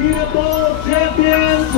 European Champions,